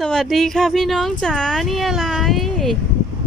สวัสดีค่ะพี่น้องจ๋านี่อะไร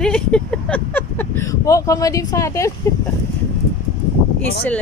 นี่ โวคอมมาดิฟาเดนอิสเล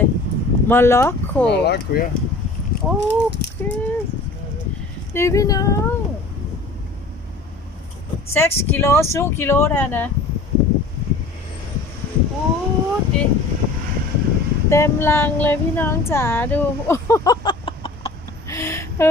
มอร็อกโก Marokko, ja. โอเคนี่พี่น้อง6กิโลสูกิโลได้นะโอ้ดิเต็มลังเลยพี่น้องจ๋าดู โอ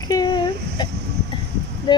เคดู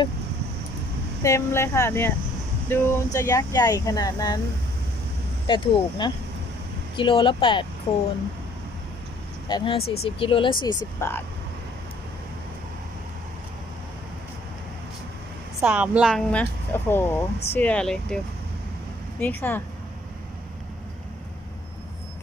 เต็มเลยค่ะ เนี่ย ดูจะยักษ์ใหญ่ขนาดนั้น แต่ถูกนะ กิโลละแปดโคนแปดห้าสี่สิบกิโลละสี่สิบบาทสามลังนะ โอ้โห เชื่อเลยดูนี่ค่ะ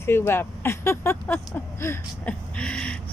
คือแบบ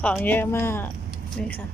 ของเยอะมาก นี่ค่ะ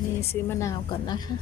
อันนี้ซื้อมะนาวก่อนนะคะ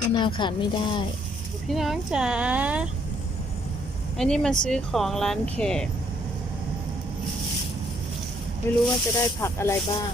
มะนาวขาดไม่ได้ พี่น้องจ๋า อันนี้มาซื้อของร้านแขก ไม่รู้ว่าจะได้ผักอะไรบ้าง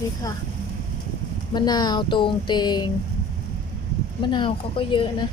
นี่ค่ะ มะนาวตรงเตง มะนาวเขาก็เยอะนะ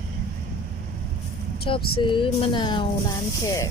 ชอบซื้อมะนาวร้านแขก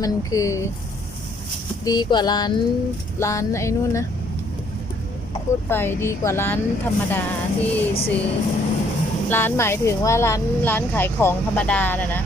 มันคือ ดีกว่าร้านร้านไอ้นู่นนะ พูดไปดีกว่าร้านธรรมดาที่ซื้อ ร้านหมายถึงว่าร้านร้านขายของธรรมดานะนะ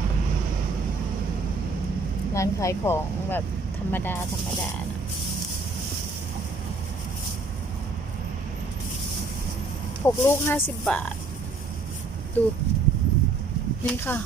ร้านขายของแบบธรรมดาธรรมดานะหกลูกห้าสิบบาท ดู นี่ค่ะ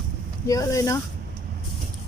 เยอะเลยเนาะ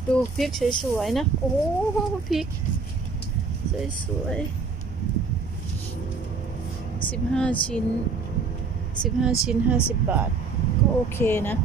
ดูพริกสวยๆนะ โอ้โหพริก สวยๆสิบห้าชิ้นสิบห้าชิ้นห้าสิบบาท ก็โอเคนะ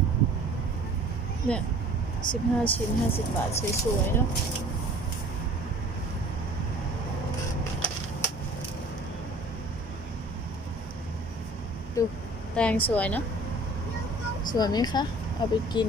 เนี่ยสิบห้าชิ้นห้าสิบบาท สวยๆเนาะดูแตงสวยเนาะสวยไหมคะ เอาไปกิน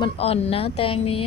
มันอ่อนนะ แตงนี้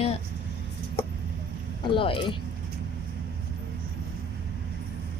อร่อย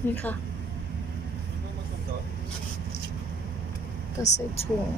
นี่ค่ะ ก็ใส่ถุง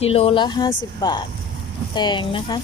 กิโลละห้าสิบบาท แตงนะคะ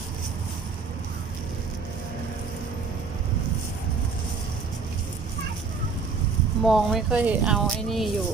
มองไม่ค่อยเอาไอ้นี่อยู่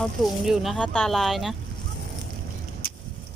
เอาถุงอยู่นะคะ ตาลายนะ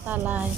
ตาลาย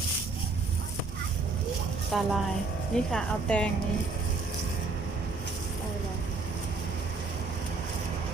ตาลาย นี่ค่ะ เอาแตงนี้เอ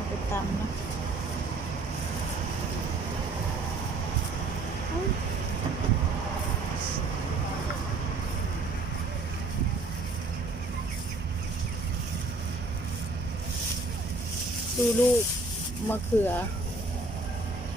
าไปตำนะดูลูกมะเขือ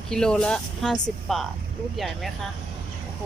กิโลละห้าสิบบาท ลูกใหญ่ไหมคะ โอ้โห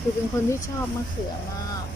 คือเป็นคนที่ชอบมะเขือมาก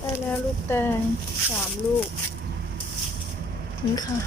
ได้แล้วลูกแตงสามลูก นี่ค่ะ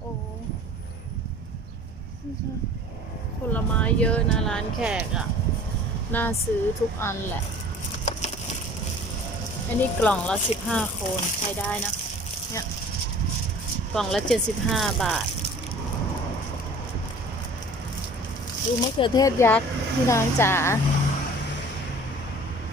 โอ้ ผลไม้เยอะนะร้านแขกอะ่ะ น่าซื้อทุกอันแหละ อันนี้กล่องละสิบห้าโคนใช้ได้นะ เนี่ย กล่องละเจ็ดสิบห้าบาท ดูมะเขือเทศยักษ์พี่นางจ๋า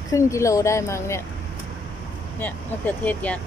ครึ่งกิโลได้มั้งเนี่ย เนี่ยมะเขือเทศยักษ์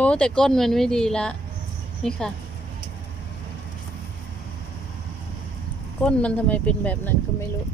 อ้แต่ก้นมันไม่ดีละ นี่ค่ะ ก้นมันทำไมเป็นแบบนั้นก็ไม่รู้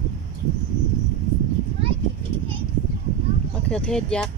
มะเขือเทศยักษ์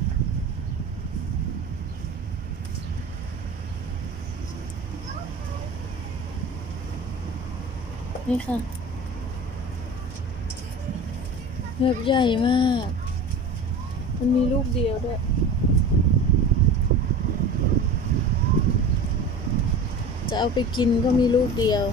นี่ค่ะแบบใหญ่มาก มันมีลูกเดียวด้วย จะเอาไปกินก็มีลูกเดียว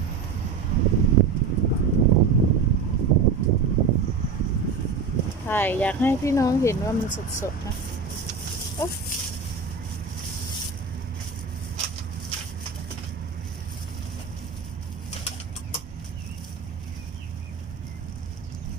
ถ่ายอยากให้พี่น้องเห็นว่ามันสดๆนะโอ๊ะ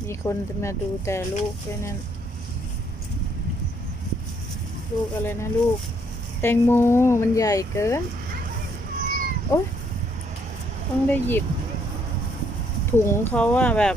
มีคนจะมาดูแต่ลูกแค่นั้นลูกอะไรนะลูก แตงโมมันใหญ่เกิน โอ๊ยต้องได้หยิบ ถุงเขาอะแบบ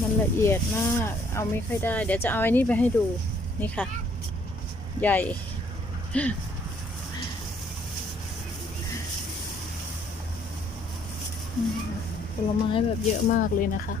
มันละเอียดมาก เอาไม่ค่อยได้ เดี๋ยวจะเอาไอ้นี่ไปให้ดู นี่ค่ะ ใหญ่ ผลไม้แบบเยอะมากเลยนะคะ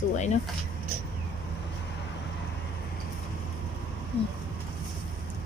สวยๆเนาะ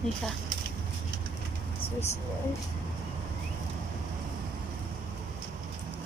นี่ค่ะ สวยๆ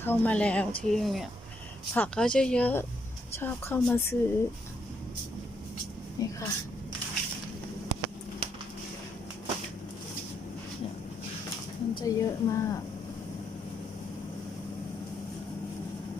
เข้ามาแล้วที่เนี่ยผักก็จะเยอะชอบเข้ามาซื้อ นี่ค่ะเนี่ยมันจะเยอะมาก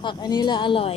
ผักอันนี้แหละอร่อย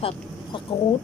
ผักผักรูด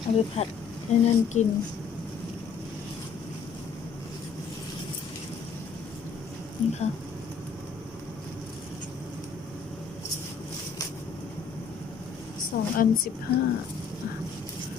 เอาไปผัดให้นั่นกิน นี่ค่ะสองอันสิบห้า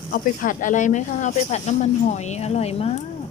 เอาไปผัดอะไรไหมคะ เอาไปผัดน้ำมันหอยอร่อยมาก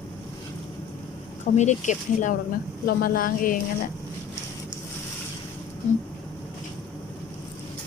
เขาไม่ได้เก็บให้เราหรอกนะ เรามาล้างเองนั่นแหละ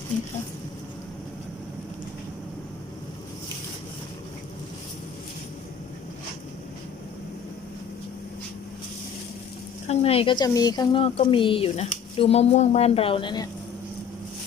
นี่ค่ะางในก็จะมีข้างนอกก็มีอยู่นะ ดูมะม่วงบ้านเรานะเนี่ย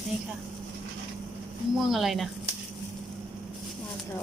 นี่ค่ะ มะม่วงอะไรนะ บ้านเรา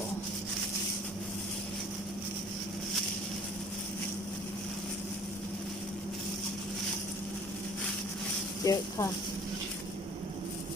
เยอะค่ะ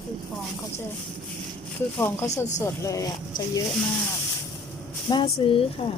คือของเขาจะ คือของเขาสดๆเลยอะ่ะ จะเยอะมาก น่าซื้อค่ะ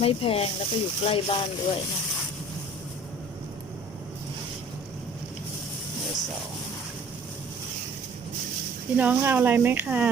ไม่แพงแล้วก็อยู่ใกล้บ้านด้วยนะคะเบอร์สอง พี่น้องเอาอะไรไหมคะ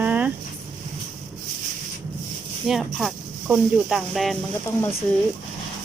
เนี่ยผักคนอยู่ต่างแดนมันก็ต้องมาซื้อ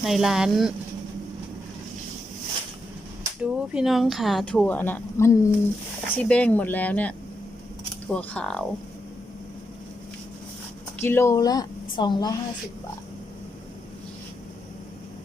ในร้าน ดูพี่น้องขาถั่วนะ่ะ มันซีเบ้งหมดแล้วเนี่ย ถั่วขาว กิโลละสองร้อยห้าสิบบาท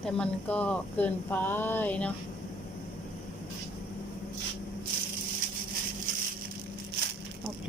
แต่มันก็เกินไปเนาะ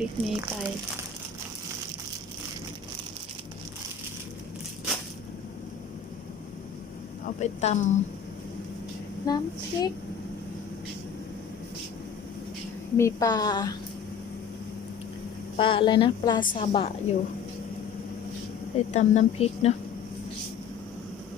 พริกนี้ไป เอาไปตำน้ำพริก มีปลา ปลาอะไรนะ ปลาซาบะอยู่ ไปตำน้ำพริกเนาะ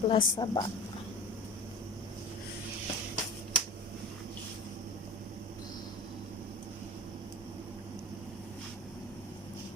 ปลาซาบะ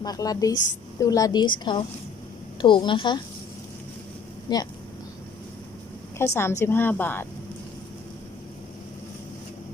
มักลาดิสดูลาดิสเขาถูกนะคะ เนี่ย แค่สามสิบห้าบาท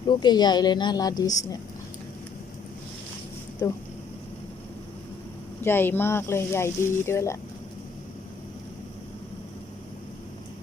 ลูกใหญ่ๆเลยนะลาดิสเนี่ยดูใหญ่มากเลยใหญ่ดีด้วยแหละ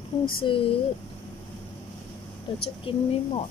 เพิ่งซื้อเดี๋ยวจะกินไม่หมด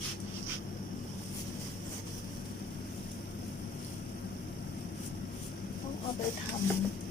ต้องเอา ไปท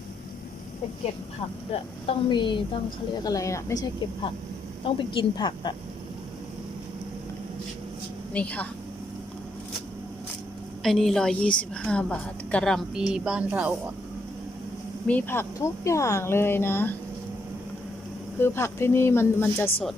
ำไปเก็บผักด้วยต้องมีต้องเขาเรียกอะไรอะไม่ใช่เก็บผัก ต้องไปกินผักอะนี่ค่ะอันนี้ร้อยยี่สิบห้าบาทกระลำปีบ้านเราอะมีผักทุกอย่างเลยนะ คือผักที่นี่มันมันจะสด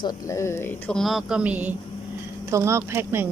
สดเลยถั่วงอกก็มีถั่วงอกแพ็คหนึ่ง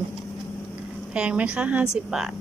งไหมคะห้าสิบบาท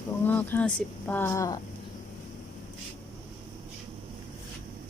ถั่วงอกห้าสิบบาท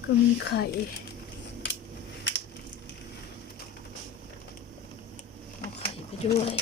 ก็มีไข่ด้วย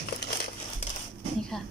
นี่ค่ะ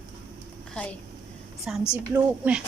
ไข่สามสิบลูกเนี่ย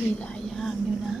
มีหลายอย่างอยู่นะ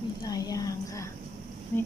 มีหลายอย่างค่ะ นี่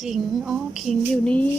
ขิง อ๋อ ขิงอยู่นี่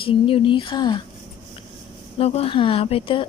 ขิงอยู่นี่ค่ะ เราก็หาไปเตอะ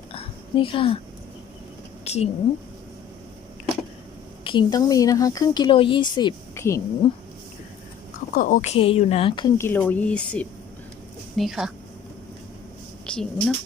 นี่ค่ะ ขิง ขิงต้องมีนะคะ ครึ่งกิโลยี่สิบขิง เขาก็โอเคอยู่นะ ครึ่งกิโลยี่สิบ นี่ค่ะ ขิงเนาะ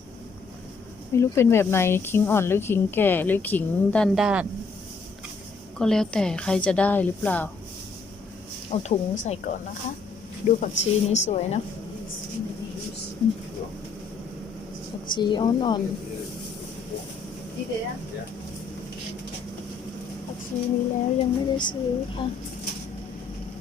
ไม่รู้เป็นแบบไหน ขิงอ่อนหรือขิงแก่หรือขิงด้านด้าน ก็แล้วแต่ใครจะได้หรือเปล่า เอาถุงใส่ก่อนนะคะ ดูผักชีนี้สวยเนอะอืมผักชีอ่อนๆผักชีนี้แล้วยังไม่ได้ซื้อค่ะ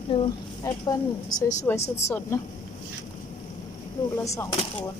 ดูแอปเปิ้ลสวยๆสดๆเนอะลูกละสองคน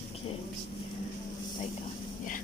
โอเค ไปก่อนเนี่ย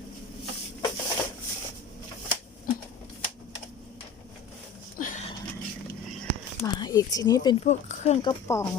มาอีกทีนี้เป็นพวกเครื่องกระป๋อง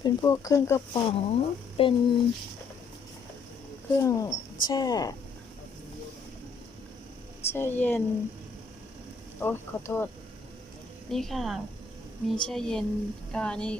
เป็นพวกเครื่องกระป๋อง เป็นเครื่องแช่ แช่เย็น โอ้ยขอโทษ นี่ค่ะ มีแช่เย็นกานี่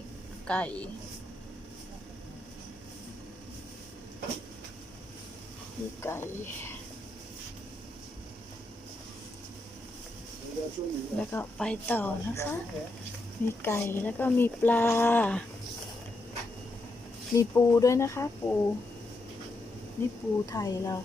ไก่มีไก่ แล้วก็ไปต่อนะคะ มีไก่แล้วก็มีปลา มีปูด้วยนะคะ ปู นี่ปูไทยเรา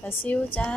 ปลาซิวจ้า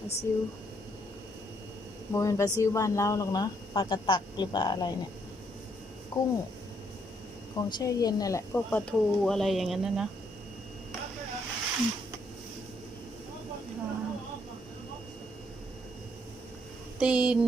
ปลาซิวโมเป็นปลาซิวบ้านเราหรอกนะปลากระตักหรือปลาอะไรเนี่ย กุ้ง ของแช่เย็นนั่แหละ พวกปลาทูอะไรอย่างนั้นนะนะอืมอ่า ตีน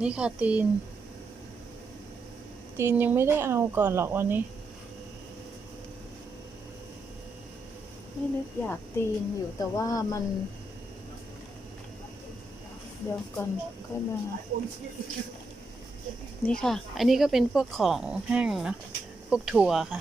นี่ค่ะตีน ตีนยังไม่ได้เอาก่อนหรอกวันนี้ ไม่นึกอยากตีนอยู่แต่ว่ามัน เดี๋ยวก่อนค่อยมา นี่ค่ะ อันนี้ก็เป็นพวกของแห้งนะ พวกถั่วค่ะ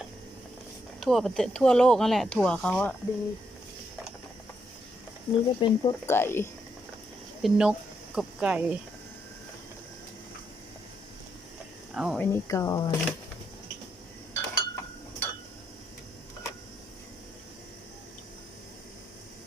ทั่วประเทศทั่วโลกนั่นแหละ ถั่วเขาอะดี นี่ก็เป็นพวกไก่ เป็นนก กับไก่ เอาอันนี้ก่อน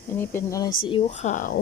อันนี้เป็นอะไรซีอิ๊วขาว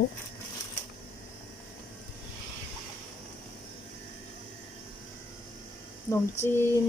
ขนมจีน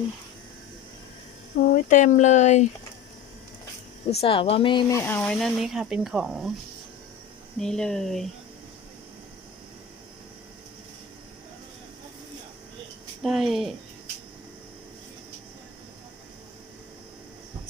โอ้ยเต็มเลย อุตส่าห์ว่าไม่ไม่เอาไว้นั่นนี่ค่ะ เป็นของนี้เลย ได้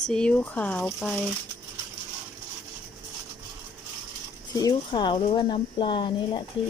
ซีอิ๊วขาวไปซีอิ๊วขาวหรือว่าน้ำปลานี่แหละที่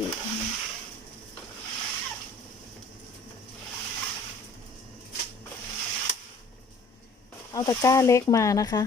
เอาตะกร้าเล็กมานะคะ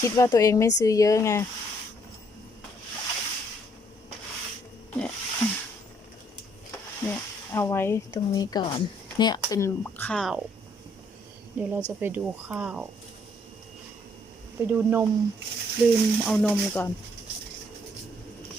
คิดว่าตัวเองไม่ซื้อเยอะไง เนี่ย เอาไว้ตรงนี้ก่อน เนี่ยเป็นข้าว เดี๋ยวเราจะไปดูข้าว ไปดูนม ลืมเอานมก่อน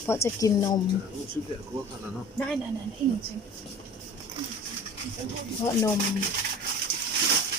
เพราะจะกินนม ได้ได้ได้ได้จริงเพราะนม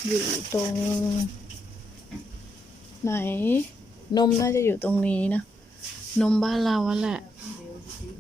อยู่ตรงไหน นมน่าจะอยู่ตรงนี้นะ นมบ้านเราแหละ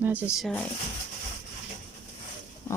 น่าจะใช่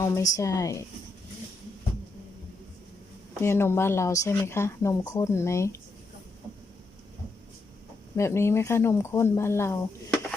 เอาไม่ใช่เนี่ยนมบ้านเราใช่ไหมคะ นมข้นไหม แบบนี้ไหมคะ นมข้นบ้านเรา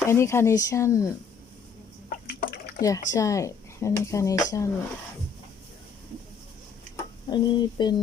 อันนี้คาร์เนชั่นอย่าใช่ อันนี้คาร์เนชั่นอันนี้เป็น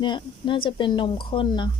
เนี่ย น่าจะเป็นนมข้นนะ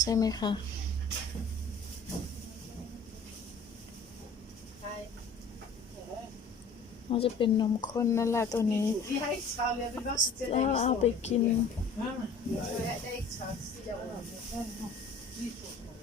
ใช่ไหมคะ น่าจะเป็นนมข้นนั่นแหละตัวนี้แล้วเอาไปกิน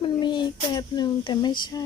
มันมีอีกแบบหนึ่งแต่ไม่ใช่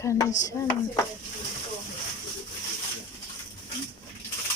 คาร์เนชั่น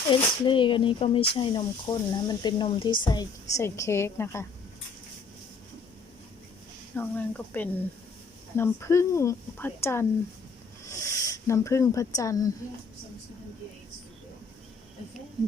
เอสลีอันนี้ก็ไม่ใช่นมข้นนะ มันเป็นนมที่ใส่ใส่เค้กนะคะนอกนั้นก็เป็นน้ำผึ้งพระจันทร์น้ำผึ้งพระจันทร์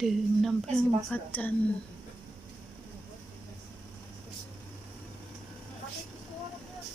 ดื่มน้ำผึ้งพระจันทร์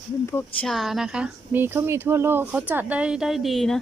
เป็นพวกชานะคะ มีเขามีทั่วโลกเขาจัดได้ได้ดีนะ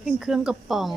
เป็นเครื่องกระป๋อง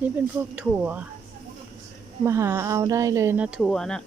นี่เป็นพวกถั่ว มาหาเอาได้เลยนะถั่วนะ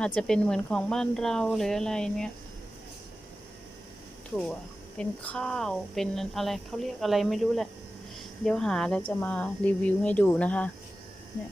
อาจจะเป็นเหมือนของบ้านเราหรืออะไรเนี่ย ถั่ว เป็นข้าว เป็นอะไรเขาเรียกอะไรไม่รู้แหละ เดี๋ยวหาแล้วจะมารีวิวให้ดูนะคะ เนี่ย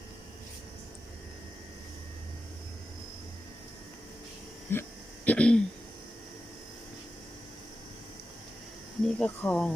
นี่ก็ของ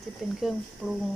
ที่เป็นเครื่องปรุง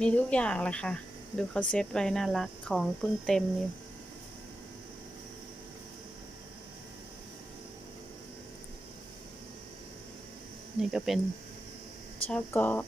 มีทุกอย่างแหละค่ะ ดูเขาเซตไว้น่ารัก ของเพิ่งเต็มอยู่ นี่ก็เป็นชาวเกาะ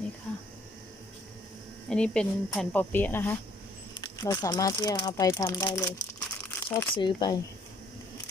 นี่ค่ะ อันนี้เป็นแผ่นปอเปี๊ยะนะคะ เราสามารถที่จะเอาไปทำได้เลย ชอบซื้อไป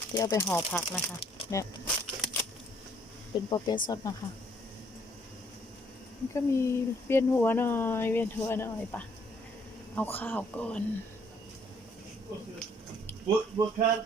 ที่เอาไปห่อผักนะคะ เนี่ย เป็นปอเปี๊ยะสดนะคะ มันก็มีเวียนหัวหน่อย เวียนหัวหน่อยปะเอาข้าวก่อน What, what kind?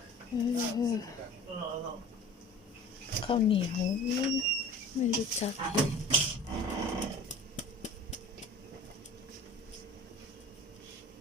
ข้าวเหนียว ไม่รู้จัก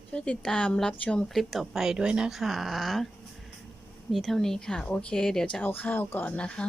ช่วยติดตามรับชมคลิปต่อไปด้วยนะคะ มีเท่านี้ค่ะ โอเค เดี๋ยวจะเอาข้าวก่อนนะคะ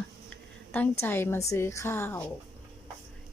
ตั้งใจมาซื้อข้าว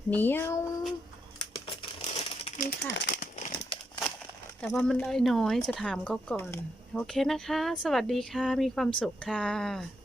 เหนียว นี่ค่ะ แต่ว่ามันได้น้อยจะถามเขาก่อน โอเคนะคะ สวัสดีค่ะ มีความสุขค่ะ